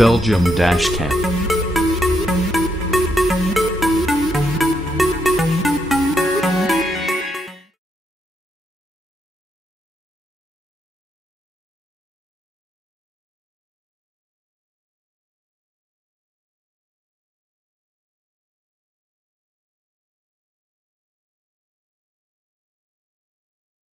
Belgium-Camp